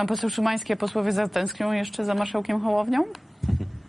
Pan poseł Szymański, a posłowie zatęsknią jeszcze za marszałkiem Hołownią?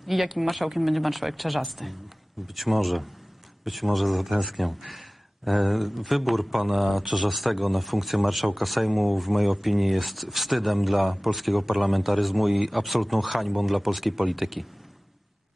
I jakim marszałkiem będzie marszałek Czerzasty? Być może, być może zatęsknią. E, Wybór pana Czerzastego na funkcję marszałka Sejmu w mojej opinii jest wstydem dla polskiego parlamentaryzmu i absolutną hańbą dla polskiej polityki.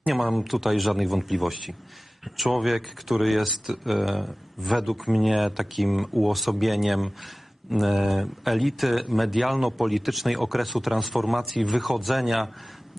Nie mam tutaj żadnych wątpliwości. Człowiek, który jest e, według mnie takim uosobieniem elity medialno-politycznej okresu transformacji, wychodzenia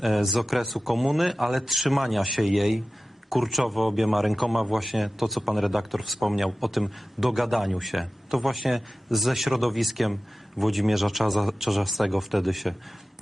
e, z okresu komuny, ale trzymania się jej kurczowo obiema rękoma, właśnie to, co pan redaktor wspomniał o tym dogadaniu się. To właśnie ze środowiskiem Włodzimierza Czarzastego wtedy się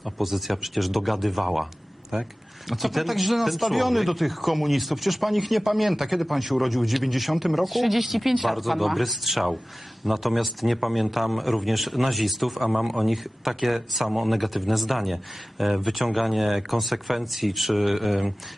opozycja przecież dogadywała. Tak? A co pan ten- tak źle ten nastawiony człowiek- do tych komunistów? Przecież pan ich nie pamięta. Kiedy pan się urodził? W 90 roku? 35 Bardzo lat pan dobry ma. strzał. Natomiast nie pamiętam również nazistów, a mam o nich takie samo negatywne zdanie. E, Wyciąganie konsekwencji czy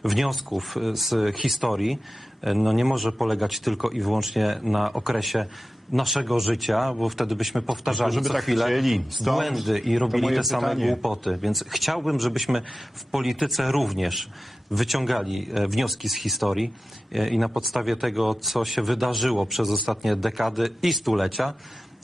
e, wniosków z historii e, no nie może polegać tylko i wyłącznie na okresie naszego życia, bo wtedy byśmy powtarzali żeby co tak chwilę chcieli. Stąd błędy i robili te same pytanie. głupoty. Więc chciałbym, żebyśmy w polityce również wyciągali e, wnioski z historii e, i na podstawie tego, co się wydarzyło przez ostatnie dekady i stulecia,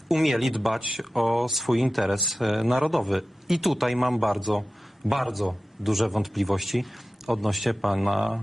umieli dbać o swój interes e, narodowy. I tutaj mam bardzo, bardzo duże wątpliwości odnośnie pana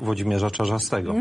Włodzimierza Czarzastego. No,